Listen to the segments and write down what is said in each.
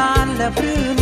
บ้านและรือน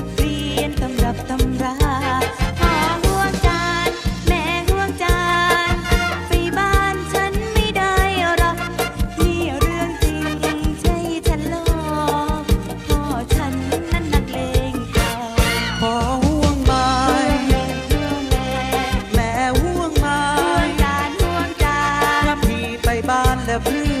the blue.